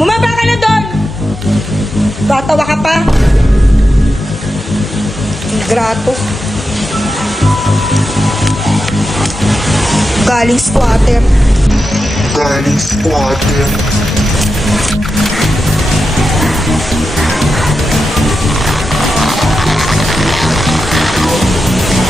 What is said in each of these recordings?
Bumaba ka na doon! Tatawa ka pa. Ingrato. Galing squatter. Galing squatter.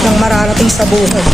Nang mararating sa buhay.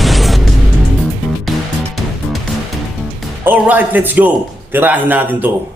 Alright, let's go. Tirahin natin to.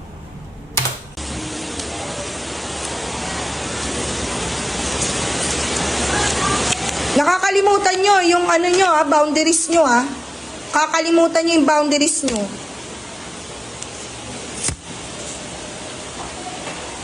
Nakakalimutan nyo yung ano nyo ha, boundaries nyo ha. Kakalimutan nyo yung boundaries nyo.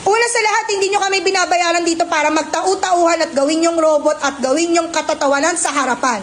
Una sa lahat, hindi nyo kami binabayaran dito para magtau-tauhan at gawin yung robot at gawin yung katatawanan sa harapan.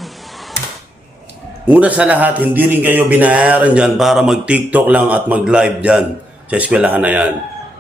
Una sa lahat, hindi rin kayo binayaran dyan para mag-TikTok lang at mag-live dyan sa eskwelahan na yan.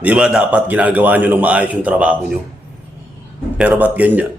Di ba dapat ginagawa nyo ng maayos yung trabaho nyo? Pero ba't ganyan?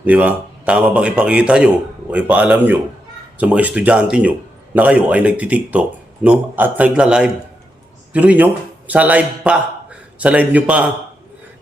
Di ba? Tama bang ipakita nyo o ipaalam nyo sa mga estudyante nyo na kayo ay nagti-TikTok no? at nagla-live? Pero nyo, sa live pa. Sa live nyo pa.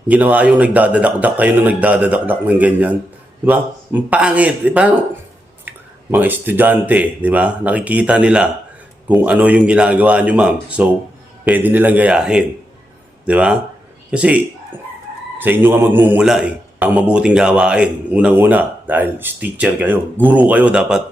Ginawa yung nagdadadakdak kayo na nagdadadakdak ng ganyan. Di ba? Ang pangit. Di ba? mga estudyante, di ba? Nakikita nila kung ano yung ginagawa nyo, ma'am. So, pwede nilang gayahin. Di ba? Kasi, sa inyo ka magmumula eh. Ang mabuting gawain, unang-una, dahil teacher kayo, guru kayo, dapat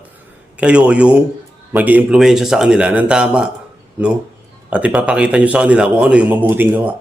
kayo yung mag iimpluwensya sa kanila ng tama, no? At ipapakita nyo sa kanila kung ano yung mabuting gawa.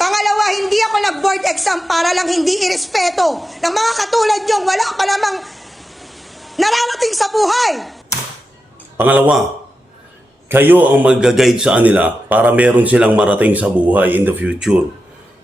Pangalawa, hindi ako nag-board exam para lang hindi irespeto ng mga katulad nyo. Wala pa namang nararating sa buhay. Pangalawa, kayo ang mag-guide sa kanila para meron silang marating sa buhay in the future.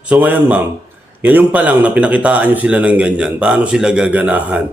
So ngayon ma'am, ngayon pa lang na pinakitaan nyo sila ng ganyan, paano sila gaganahan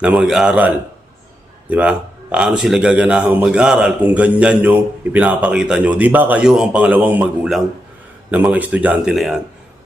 na mag-aral? Di ba? Paano sila gaganahang mag-aral kung ganyan yung ipinapakita nyo? Di ba kayo ang pangalawang magulang ng mga estudyante na yan?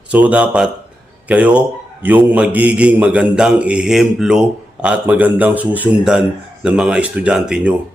So dapat kayo yung magiging magandang ehemplo at magandang susundan ng mga estudyante nyo.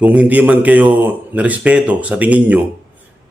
Kung hindi man kayo narespeto sa tingin nyo,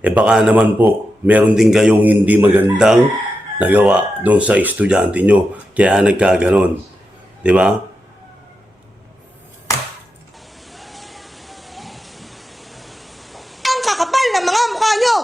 eh baka naman po, meron din kayong hindi magandang nagawa doon sa estudyante nyo. Kaya nagkaganon. Di ba? Ang kakapal ng mga mukha nyo.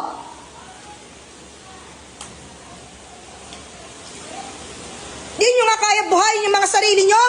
Di nyo nga kaya buhayin yung mga sarili nyo?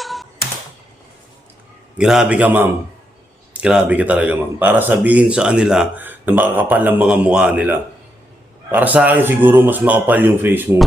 Grabe ka, ma'am. Grabe ka talaga, ma'am. Para sabihin sa kanila na makakapal ang mga mukha nila. Para sa akin, siguro mas makapal yung face mo.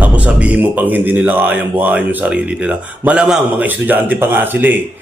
Tapos sabihin mo pang hindi nila kayang buhayin yung sarili nila. Malamang, mga estudyante pa nga sila eh.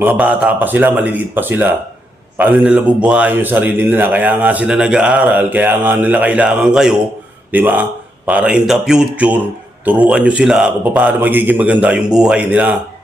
Mga bata pa sila, maliliit pa sila. Paano nila bubuhayin yung sarili nila? Kaya nga sila nag-aaral, kaya nga nila kailangan kayo, di ba? Para in the future, turuan nyo sila kung paano magiging maganda yung buhay nila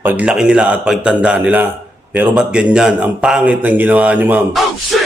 paglaki nila at pagtanda nila. Pero ba't ganyan? Ang pangit ng ginawa niyo, ma'am. Di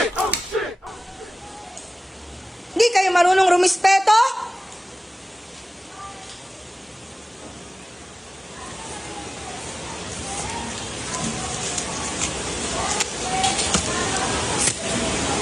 kayo marunong rumispeto?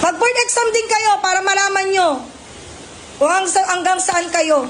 Mag-board exam din kayo para malaman nyo kung hanggang saan kayo.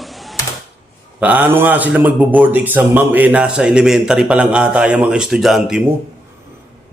Paano nga sila magbo-board exam, ma'am? Eh, nasa elementary pa lang ata yung mga estudyante mo.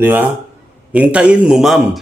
Di ba? Hintayin mo, ma'am,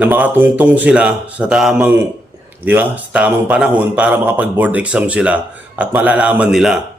na makatungtong sila sa tamang, di ba? Sa tamang panahon para makapag-board exam sila at malalaman nila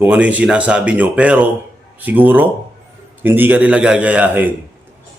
kung ano yung sinasabi nyo. Pero, siguro, hindi ka nila gagayahin.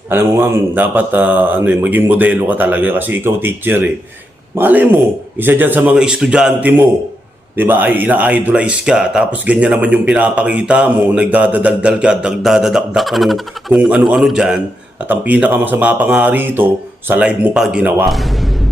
Alam mo ma'am, dapat ah, ano eh, maging modelo ka talaga kasi ikaw teacher eh. Malay mo, isa dyan sa mga estudyante mo, di ba, ay ina-idolize ka, tapos ganyan naman yung pinapakita mo, nagdadadaldal ka, nagdadadakdak ka ng kung ano-ano dyan, at ang pinakamasama pa nga rito, sa live mo pa ginawa.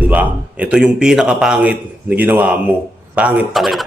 Di ba? Ito yung pinakapangit na ginawa mo. Pangit talaga.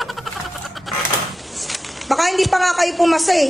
Baka hindi pa nga kayo pumasa eh.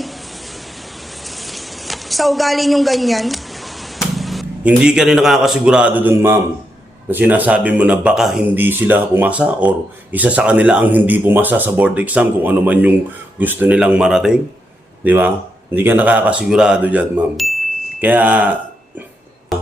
Sa ugali yung ganyan. Hindi ka rin nakakasigurado dun, ma'am, na sinasabi mo na baka hindi sila pumasa or isa sa kanila ang hindi pumasa sa board exam kung ano man yung gusto nilang marating. Di ba? Hindi ka nakakasigurado dyan, ma'am. Kaya,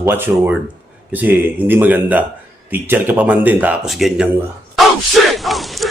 watch your word. Kasi hindi maganda. Teacher ka pa man din, tapos ganyan ka.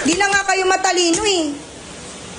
Di na nga kayo matalino eh.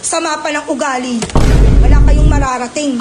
Sama pa ng ugali. Wala kayong mararating.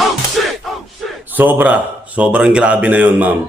Sobra. Sobrang grabe na yon ma'am.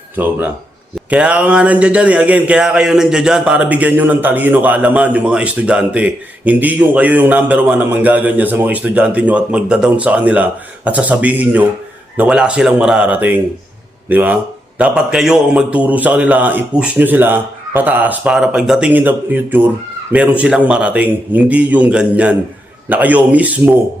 Sobra. Kaya ka nga nandiyan dyan eh. Again, kaya kayo nandiyan dyan para bigyan nyo ng talino kaalaman yung mga estudyante. Hindi yung kayo yung number one na manggaganyan sa mga estudyante nyo at magda-down sa kanila at sasabihin nyo na wala silang mararating. Di ba? Dapat kayo ang magturo sa kanila, i-push nyo sila pataas para pagdating in the future, meron silang marating. Hindi yung ganyan na kayo mismo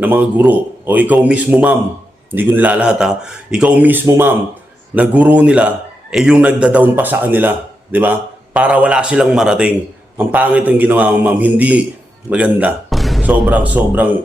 na mga guro o ikaw mismo ma'am, hindi ko nilalahat ha, ikaw mismo ma'am, na guro nila, eh yung nagda-down pa sa kanila, di ba? Para wala silang marating. Ang pangit ang ginawa mo ma'am, hindi maganda. Sobrang, sobrang,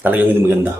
talagang hindi maganda.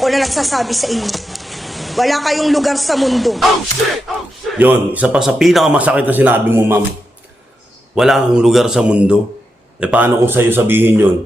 Ako na nagsasabi sa inyo. Wala kayong lugar sa mundo. Yon, isa pa sa pinakamasakit na sinabi mo ma'am, wala kang lugar sa mundo. Eh paano kung sa'yo sabihin yon?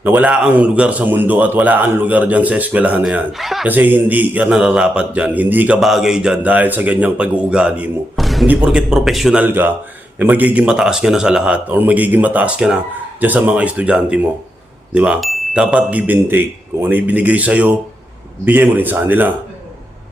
Na wala kang lugar sa mundo at wala kang lugar dyan sa eskwelahan na yan. Kasi hindi ka nararapat dyan. Hindi ka bagay dyan dahil sa ganyang pag-uugali mo. Hindi porket professional ka, eh magiging mataas ka na sa lahat or magiging mataas ka na dyan sa mga estudyante mo. Di ba? Dapat give and take. Kung ano ibinigay sa'yo, bigay mo rin sa kanila.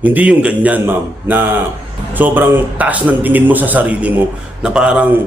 Hindi yung ganyan, ma'am, na sobrang taas ng tingin mo sa sarili mo na parang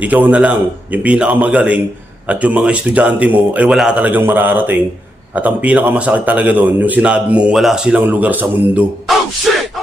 ikaw na lang, yung pinakamagaling at yung mga estudyante mo ay wala talagang mararating. At ang pinakamasakit talaga doon, yung sinabi mo wala silang lugar sa mundo.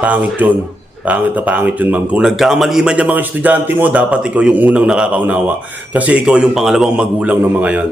Pangit yun. Pangit na pangit yun, ma'am. Kung nagkamali man yung mga estudyante mo, dapat ikaw yung unang nakakaunawa. Kasi ikaw yung pangalawang magulang ng mga yan.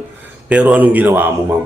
Pero anong ginawa mo, ma'am?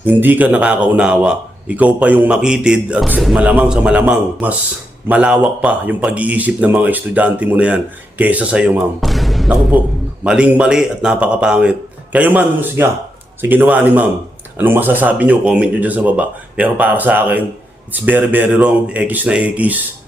Hindi ka nakakaunawa. Ikaw pa yung makitid at malamang sa malamang, mas malawak pa yung pag-iisip ng mga estudyante mo na yan kaysa sa'yo, ma'am. Naku po, maling-mali at napakapangit. Kayo man, husga sa ginawa ni ma'am. Anong masasabi nyo? Comment nyo dyan sa baba. Pero para sa akin, it's very, very wrong. X na X.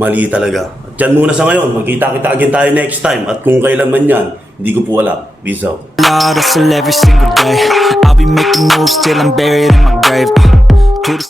Mali talaga. At yan muna sa ngayon. Magkita-kita again tayo next time. At kung kailan man yan, hindi ko po alam. Peace out. Lord, every single day. I'll be making moves till I'm buried in my grave. Uh, to the